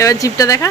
এবার জিপটা দেখা।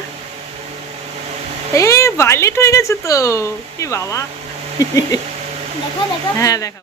এ ভাইলেট হয়ে গেছে তো। কি বাবা। দেখা হ্যাঁ দেখা।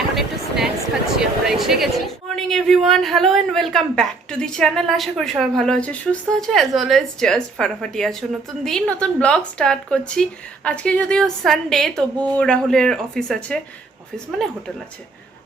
এখন একটু স্ন্যাক্স খাচ্ছি আমরা এসে গেছি। Morning everyone hello and welcome back to the channel আশা করি সবাই ভালো আছে সুস্থ আছে। অ্যাজ অলওয়েজ জাস্ট ফাটাফাটি আছো নতুন দিন নতুন ব্লগ স্টার্ট করছি। আজকে যদিও সানডে তবু রাহুলের অফিস আছে। অফিস মানে হোটেল আছে।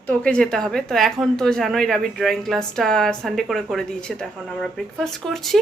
তো ওকে যেতে হবে। তো এখন তো জানোই রাবির ড্রয়িং ক্লাসটা সানডে করে করে দিয়েছে, তো এখন আমরা ব্রেকফাস্ট করছি।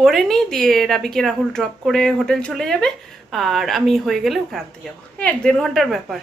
করে নিই, দিয়ে রাবিকে রাহুল ড্রপ করে হোটেল চলে যাবে, আর আমি হয়ে গেলে ওকে আনতে যাব। এক দেড় ঘণ্টার ব্যাপার।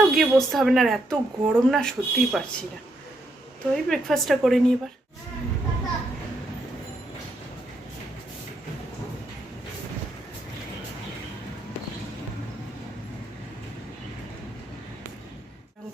হোক গিয়ে বসতে হবে না, আর এত গরম না, সত্যিই পারছি না। তো এই ব্রেকফাস্টটা করে নিই এবার।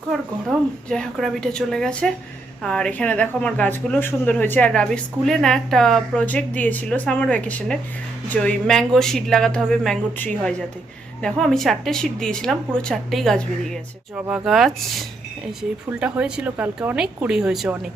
ভয়ঙ্কর গরম। যাই হোক, রাবিটা চলে গেছে। আর এখানে দেখো আমার গাছগুলো সুন্দর হয়েছে। আর রাবি স্কুলে না একটা প্রজেক্ট দিয়েছিল সামার ভ্যাকেশনে যে ওই ম্যাঙ্গো শিট লাগাতে হবে ম্যাঙ্গো ট্রি হয় যাতে। দেখো, আমি চারটে শিট দিয়েছিলাম, পুরো চারটেই গাছ বেরিয়ে গেছে। জবা গাছ, এই যে এই ফুলটা হয়েছিল কালকে, অনেক কুড়ি হয়েছে অনেক।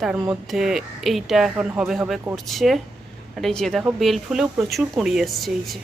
তার মধ্যে এইটা এখন হবে হবে করছে। আর এই যে দেখো, বেল ফুলেও প্রচুর কুড়ি এসছে, এই যে।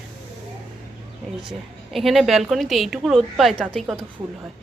এই যে, এখানে ব্যালকনিতে এইটুকু রোদ পায়, তাতেই কত ফুল হয়।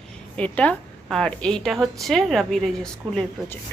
এটা আর এইটা হচ্ছে রাবির এই যে স্কুলের প্রজেক্ট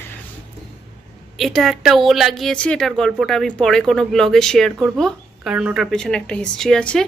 এটা একটা ও লাগিয়েছে, এটার গল্পটা আমি পরে কোনো ব্লগে শেয়ার করব, কারণ ওটার পেছনে একটা হিস্ট্রি আছে।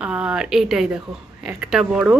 আর এইটাই দেখো, একটা বড়,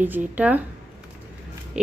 এই যে এটা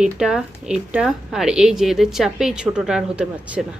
এটা এটা, আর এই যে এদের চাপে এই ছোটোটা আর হতে পারছে না।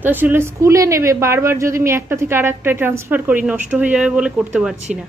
তো আসলে স্কুলে নেবে, বারবার যদি আমি একটা থেকে আর একটা ট্রান্সফার করি, নষ্ট হয়ে যাবে বলে করতে পারছি না।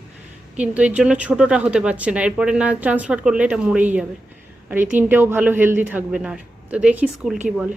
কিন্তু এর জন্য ছোটোটা হতে পারছে না, এরপরে না ট্রান্সফার করলে এটা মরেই যাবে। আর এই তিনটেও ভালো হেলদি থাকবে না আর। তো দেখি স্কুল কি বলে।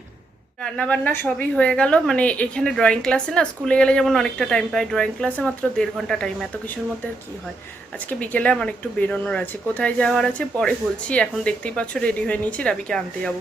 রান্না বান্না সবই হয়ে গেল মানে এখানে ড্রয়িং ক্লাসে না স্কুলে গেলে যেমন অনেকটা টাইম পাই ড্রয়িং ক্লাসে মাত্র দেড় ঘণ্টা টাইম এত কিছুর মধ্যে আর কি হয়। আজকে বিকেলে আমার একটু বেরোনোর আছে, কোথায় যাওয়ার আছে পরে বলছি, এখন দেখতেই পাচ্ছ রেডি হয়ে নিয়েছি, রাবিকে আনতে যাব।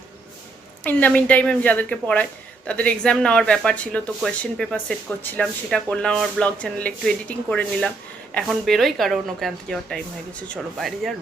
ইন দ্য মিন টাইম আমি যাদেরকে পড়াই, তাদের এক্সাম নেওয়ার ব্যাপার ছিল, তো কোয়েশ্চেন পেপার সেট করছিলাম, সেটা করলাম, আমার ব্লগ চ্যানেলে একটু এডিটিং করে নিলাম। এখন বেরোই, কারণ ওকে আনতে যাওয়ার টাইম হয়ে গেছে, চলো বাইরে যার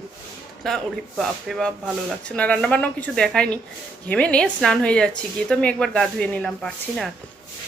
না ওরে বাপরে বাপ, ভালো লাগছে না। রান্নাবান্নাও কিছু দেখায়নি। ঘেমে নিয়ে স্নান হয়ে যাচ্ছি। গিয়ে তো আমি একবার গা ধুয়ে নিলাম, পারছি না।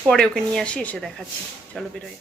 পরে ওকে নিয়ে আসি, এসে দেখাচ্ছি। চলো বেরোয়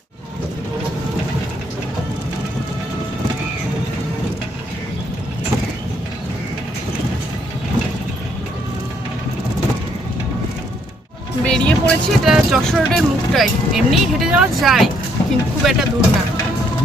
বেরিয়ে পড়েছি এটা যশোর রোডের মুখটাই। এমনি হেঁটে যাওয়া যায়, কিন্তু খুব একটা দূর না।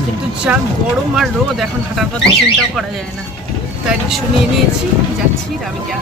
কিন্তু যা গরম আর রোদ, এখন হাঁটার কথা চিন্তাও করা যায় না। তাই রিক্সা নিয়ে নিয়েছি যাচ্ছি রামিকে।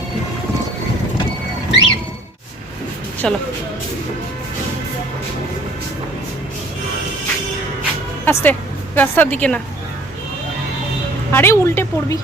চলো। আস্তে রাস্তার দিকে না। আরে উল্টে পড়বি।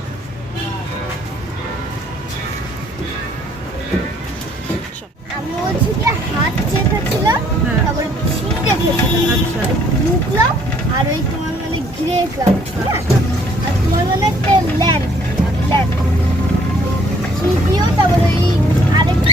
হাত চেপে ছিল হ্যাঁ। তারপরে ছিঁড়ে খেয়েছিল আচ্ছা। আর ওই তোমার মানে ঘিরে গেলাম আর তোমার মানে একটা ল্যান্ড ল্যান্ড ছিঁড়িও তারপরে ওই আরেকটা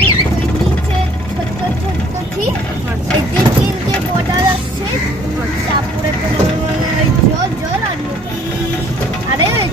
নিচে ছোট্ট ছোট্ট ঠিক আচ্ছা। এই যে তিনটে বর্ডার আসছে তারপরে তোমার ওই জল জল আর আরে ওই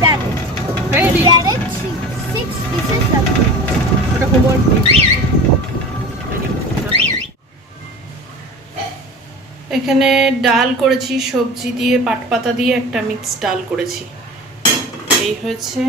প্যারেট প্যারেট সিক্স পিসেস লাগবে ওটা হোমওয়ার্ক এখানে ডাল করেছি সবজি দিয়ে পাট পাতা দিয়ে একটা মিক্স ডাল করেছি। এই হয়েছে।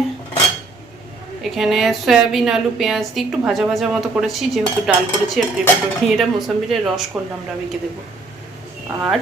এখানে সয়াবিন আলু পেঁয়াজ দিয়ে একটু ভাজা ভাজা মতো করেছি যেহেতু ডাল করেছি আর গ্রেভি করে এটা মোসাম্বিরের রস করলাম রাবিকে দেবো। আর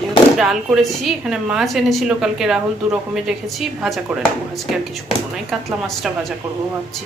যেহেতু ডাল করেছি এখানে মাছ এনেছিল কালকে রাহুল দু রকমের রেখেছি ভাজা করে নেব। আজকে আর কিছু করব না এই কাতলা মাছটা ভাজা করব ভাবছি।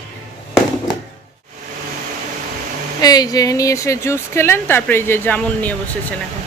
এই যে নিয়ে এসে জুস খেলেন তারপরে এই যে জামুন নিয়ে বসেছেন এখন।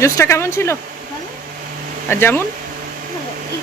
জুসটা কেমন ছিল? আর জামুন?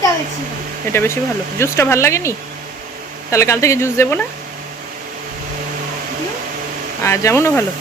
বেশি ভালো। এটা বেশি ভালো। জুসটা ভালো লাগেনি? তাহলে কাল থেকে জুস দেবো না? আর যেমনও ভালো।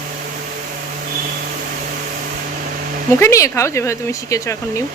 মুখে নিয়ে খাও যেভাবে তুমি শিখেছো এখন নিউ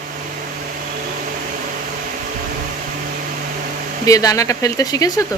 দিয়ে দানাটা ফেলতে শিখেছো তো?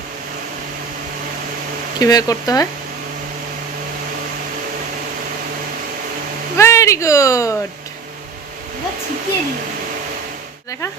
কীভাবে করতে হয়? ভেরি গুড দেখা।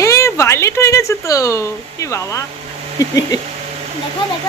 এ ভাইলেট হয়ে গেছে তো। কি বাবা।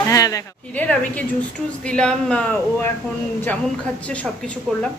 হ্যাঁ দেখা। হিরে রবিকে জুস টুস দিলাম? ও এখন জামুন খাচ্ছে সব কিছু করলাম।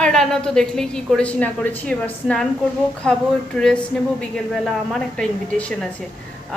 আর রান্না তো দেখলেই কি করেছি না করেছি এবার স্নান করব খাব একটু রেস্ট নেব। বিকেলবেলা আমার একটা ইনভিটেশন আছে।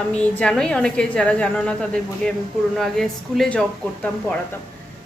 আমি জানোই অনেকে যারা জানো না তাদের বলি আমি পুরনো আগে স্কুলে জব করতাম পড়াতাম।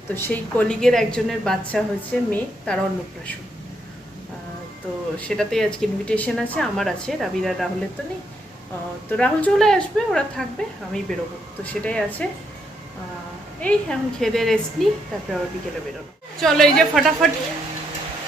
তো সেই কলিগের একজনের বাচ্চা হয়েছে মেয়ে তার অন্নপ্রাশন। তো সেটাতেই আজকে ইনভিটেশন আছে, আমার আছে রাবিরা রাহুলের তো নেই। তো রাহুল চলে আসবে, ওরা থাকবে, আমি বেরোবো। তো সেটাই আছে। এই এখন খেয়ে রেস্ট নিই, তারপরে আবার বিকেলে বেরোনো চলো এই যে ফটাফট,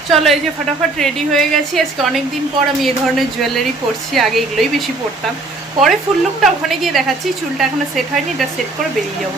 চলো এই যে ফটাফট রেডি হয়ে গেছি। আজকে অনেক দিন পর আমি এ ধরনের জুয়েলারি পরছি, আগে এগুলোই বেশি পরতাম। পরে ফুল লুকটা ওখানে গিয়ে দেখাচ্ছি, চুলটা এখনও সেট হয়নি এটা সেট করে বেরিয়ে যাব।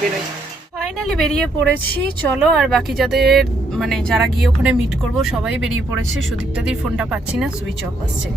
বেরোই। ফাইনালি বেরিয়ে পড়েছি। চলো, আর বাকি যাদের মানে যারা গিয়ে ওখানে মিট করব, সবাই বেরিয়ে পড়েছে। সুদীপ্তাদির ফোনটা পাচ্ছি না, সুইচ অফ আসছে।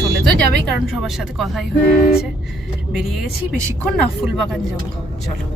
চলে তো যাবেই, কারণ সবার সাথে কথাই হয়ে গেছে। বেরিয়ে গেছি, বেশিক্ষণ না, ফুলবাগান যাব। চলো।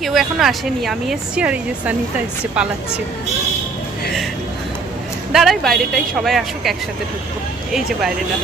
কেউ এখনও আসেনি। আমি এসছি, আর এই যে সানিতা এসছে, পালাচ্ছে। দাঁড়াই, বাইরেটাই সবাই আসুক, একসাথে ঢুকবো। এই যে বাইরেটা।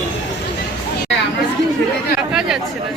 থাকা যাচ্ছে না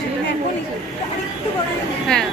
হ্যাঁ।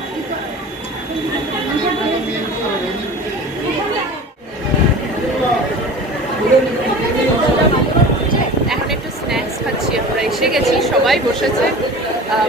এখন একটু স্ন্যাক্স খাচ্ছি, আমরা এসে গেছি, সবাই বসেছে।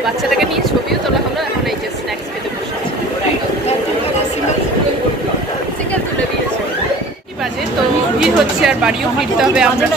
বাচ্চাটাকে নিয়ে ছবিও তোলা হলো, এখন এই যে স্ন্যাক্স খেতে বসেছে। সিঙ্গেল তুলে দিয়েছে। বাজে? তো ভিড় হচ্ছে আর বাড়িও ফিরতে হবে, আমরা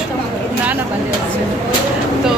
না না বাজে হচ্ছে তো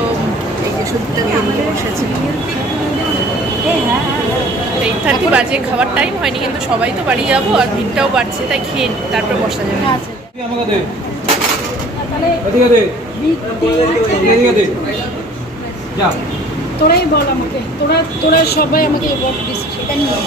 এই যে সত্যি নিয়ে বসেছে এইট থার্টি বাজে খাবার টাইম হয়নি কিন্তু সবাই তো বাড়ি যাব আর ভিড়টাও বাড়ছে তাই খেয়ে তারপরে বসা যাবে। তোরাই বল আমাকে তোরা তোরা সবাই আমাকে বল দিস সেটা নিয়ে।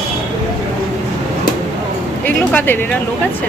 এগুলো কাদের? এরা লোক আছে?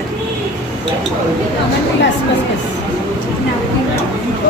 একটা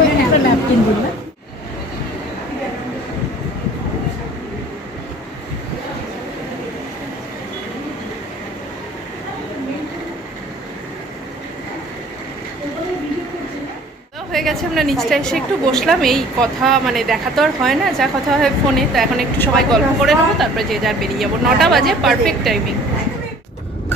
হয়ে গেছে, আমরা নিচটা এসে একটু বসলাম। এই কথা মানে দেখা তো আর হয় না, যা কথা হয় ফোনে। তো এখন একটু সবাই গল্প করে নেব, তারপরে যে যার বেরিয়ে যাব। নটা বাজে পারফেক্ট টাইমিং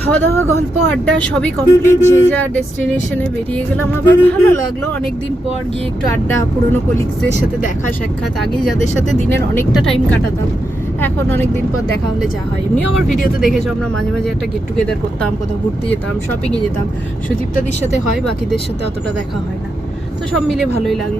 খাওয়া দাওয়া গল্প আড্ডা সবই কমপ্লিট যে যার ডেস্টিনেশনে বেরিয়ে গেলাম আবার ভালো লাগল। অনেকদিন পর গিয়ে একটু আড্ডা পুরনো কলিগসদের সাথে দেখা সাক্ষাৎ আগে যাদের সাথে দিনের অনেকটা টাইম কাটাতাম এখন অনেক দিন পর দেখা হলে যা হয়। এমনিও আমার ভিডিওতে দেখেছ আমরা মাঝে মাঝে একটা গেট টুগেদার করতাম কোথাও ঘুরতে যেতাম শপিংয়ে যেতাম। সুদীপ্তাদির সাথে হয় বাকিদের সাথে অতটা দেখা হয় না। তো সব মিলে ভালোই লাগল।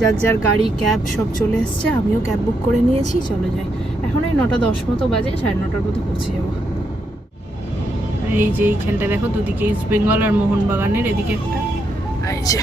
যার যার গাড়ি ক্যাব সব চলে এসছে আমিও ক্যাব বুক করে নিয়েছি চলে যাই। এখন এই নটা দশ মতো বাজে সাড়ে নটার মতো পৌঁছে যাব। এই যে এইখানটা দেখো, দুদিকে ইস্ট বেঙ্গল আর মোহনবাগানের, এদিকে একটা। এই যে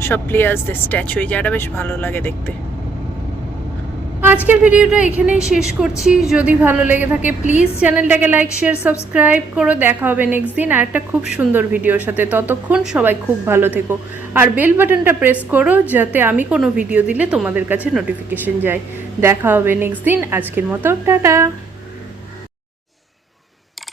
সব প্লেয়ার্সদের স্ট্যাচু এই জায়গাটা বেশ ভালো লাগে দেখতে। আজকের ভিডিওটা এখানেই শেষ করছি। যদি ভালো লেগে থাকে প্লিজ চ্যানেলটাকে লাইক শেয়ার সাবস্ক্রাইব করো। দেখা হবে নেক্সট দিন। আর একটা খুব সুন্দর ভিডিওর সাথে। ততক্ষণ সবাই খুব ভালো থেকো। আর বেল বাটনটা প্রেস করো, যাতে আমি কোনো ভিডিও দিলে তোমাদের কাছে নোটিফিকেশন যায়। দেখা হবে নেক্সট দিন। আজকের মতো, টাটা!